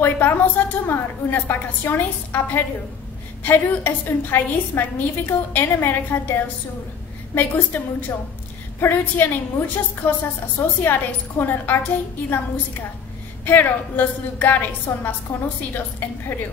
Hoy vamos a tomar unas vacaciones a Perú. Perú es un país magnífico en América del Sur. Me gusta mucho. Perú tiene muchas cosas asociadas con el arte y la música, pero los lugares son más conocidos en Perú.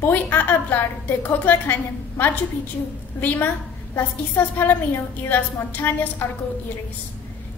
Voy a hablar de Cocla Canyon, Machu Picchu, Lima, las Islas Palomino y las montañas Arco Iris.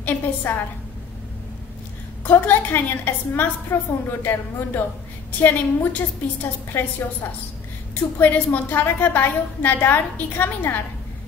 Empezar. Cocla Canyon es más profundo del mundo. Tiene muchas vistas preciosas. Tú puedes montar a caballo, nadar y caminar.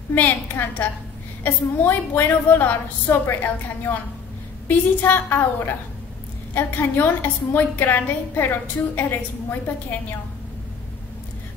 Me encanta. Es muy bueno volar sobre el cañón. Visita ahora. El cañón es muy grande, pero tú eres muy pequeño.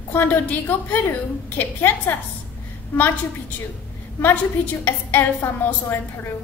Cuando digo Perú, ¿qué piensas? Machu Picchu. Machu Picchu es el famoso en Perú.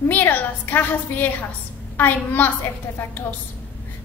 Mira las cajas viejas. Hay más artefactos.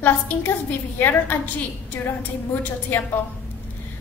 Las incas vivieron allí durante mucho tiempo.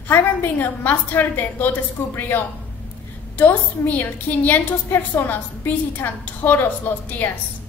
Hiram Bingham más tarde lo descubrió. 2.500 personas visitan todos los días.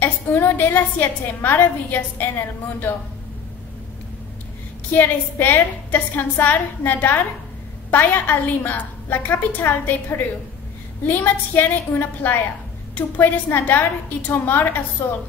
Es una de las siete maravillas en el mundo. ¿Quieres ver, descansar, nadar? Vaya a Lima, la capital de Perú. Lima tiene una playa. Tú puedes nadar y tomar el sol.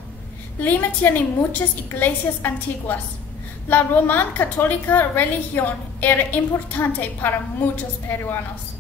Lima tiene muchas iglesias antiguas. La Roman católica religión era importante para muchos peruanos.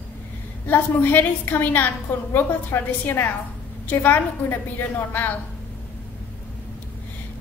Las mujeres caminan con ropa tradicional, llevan una vida normal.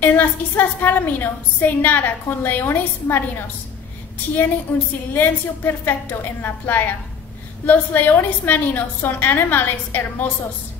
En las Islas Palomino se nada con leones marinos. Tiene un silencio perfecto en la playa. Los leones marinos son animales hermosos.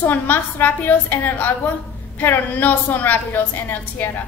Son más rápidos en el agua, pero no son rápidos en el tierra.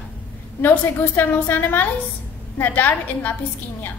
¿No te gustan los animales? Nadar en la piscina.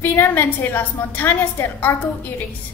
Finalmente, las montañas del arco iris.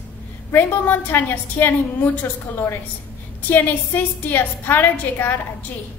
Rainbow Montañas tienen muchos colores. Tiene seis días para llegar allí.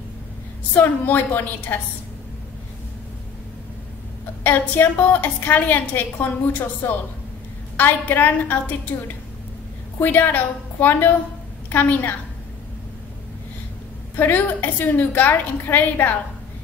Son muy bonitas. El tiempo es caliente con mucho sol. Hay gran altitud. Cuidado cuando camina. Perú es un lugar increíble.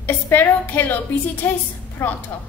Espero que lo visites pronto.